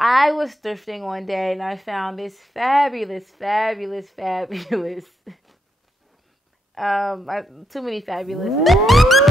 I was thrifting one day and I found this fabulous, fabulous, fabulous. um, I, too many fabulous.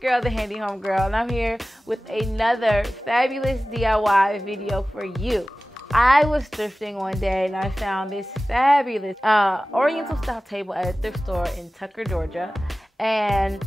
Girl, the Handy Home Girl, and I'm here with another fabulous DIY video for you. I was thrifting one day and I found this fabulous uh, Oriental style table at a thrift store in Tucker, Georgia. And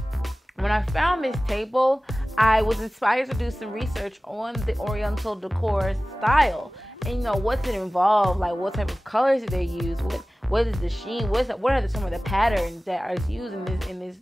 when I found this table, I was inspired to do some research on the Oriental decor style. And you know, what's it involved? Like, what type of colors do they use? What what is the sheen? What's what are the, some of the patterns that are used in this in this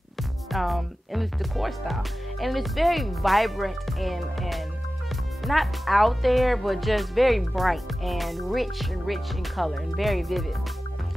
um, in this decor style, and it's very vibrant and and not out there, but just very bright and rich and rich in color and very vivid.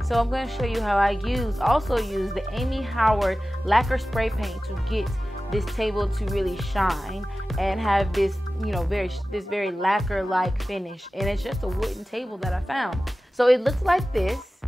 So I'm going to show you how I use also use the Amy Howard lacquer spray paint to get this table to really shine and have this you know very this very lacquer like finish. And it's just a wooden table that I found. So it looks like this.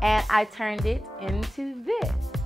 And I turned it into this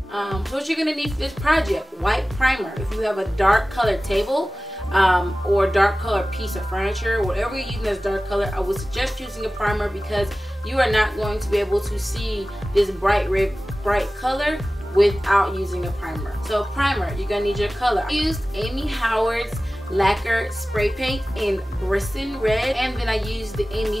Um, so what you're gonna need for this project, white primer. If you have a dark colored table um, or dark colored piece of furniture, whatever you're using as dark color, I would suggest using a primer because you are not going to be able to see this bright red, bright color without using a primer. So primer, you're gonna need your color. I used Amy Howard's lacquer spray paint in Brisson Red. And then I used the Amy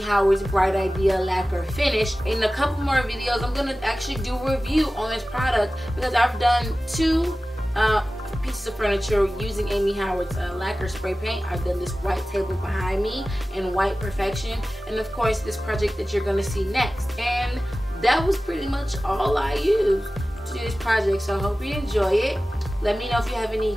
Howard's Bright Idea lacquer finish. In a couple more videos, I'm gonna actually do a review on this product because I've done two uh, pieces of furniture using Amy Howard's uh, lacquer spray paint. I've done this white table behind me in white perfection. And of course, this project that you're gonna see next. And that was pretty much all I used to do this project. So I hope you enjoy it. Let me know if you have any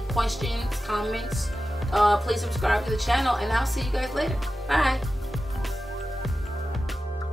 questions, comments, uh, please subscribe to the channel and I'll see you guys later. Bye.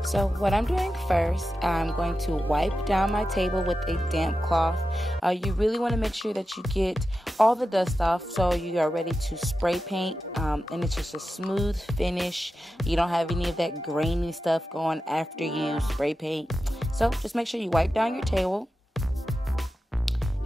So what I'm doing first, I'm going to wipe down my table with a damp cloth. Uh, you really want to make sure that you get all the dust off so you are ready to spray paint um, and it's just a smooth finish. You don't have any of that grainy stuff going after you spray paint. So just make sure you wipe down your table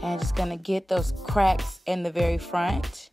and just gonna get those cracks in the very front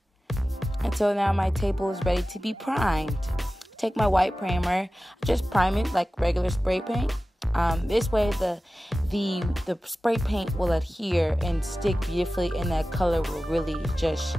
until now my table is ready to be primed. Take my white primer, just prime it like regular spray paint. Um, this way the the the spray paint will adhere and stick beautifully and that color will really just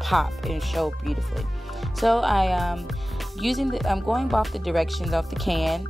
pop and show beautifully. So I am um, using the I'm going off the directions off the can.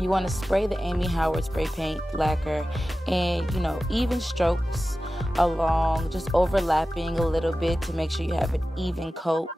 You want to spray the Amy Howard spray paint lacquer and you know even strokes along, just overlapping a little bit to make sure you have an even coat.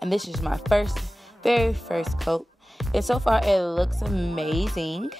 And this is my first, very first coat. And so far, it looks amazing.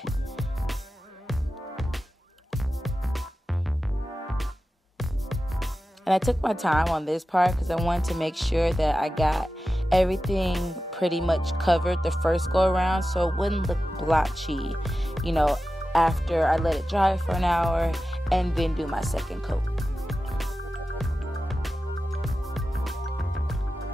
And I took my time on this part because I wanted to make sure that I got everything pretty much covered the first go around so it wouldn't look blotchy, you know, after I let it dry for an hour and then do my second coat.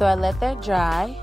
So I let that dry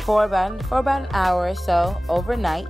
for about for about an hour or so overnight.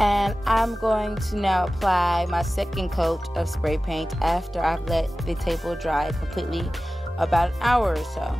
And I'm going to now apply my second coat of spray paint after I've let the table dry completely about an hour or so.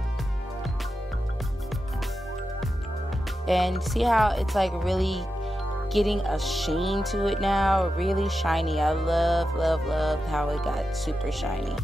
And see how it's like really getting a sheen to it now, really shiny. I love, love, love how it got super shiny.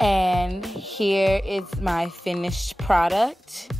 And here is my finished product.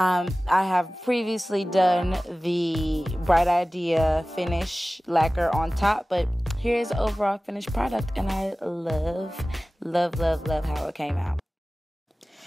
Um, I have previously done the Bright Idea finish lacquer on top, but here's the overall finished product, and I love, love, love, love how it came out.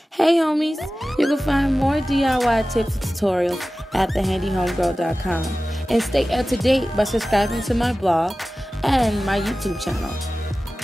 Hey homies, you can find more DIY tips and tutorials at thehandyhomegirl.com and stay up to date by subscribing to my blog and my YouTube channel.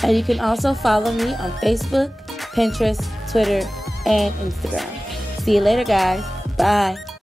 And you can also follow me on Facebook, Pinterest, Twitter, and Instagram. See you later, guys. Bye.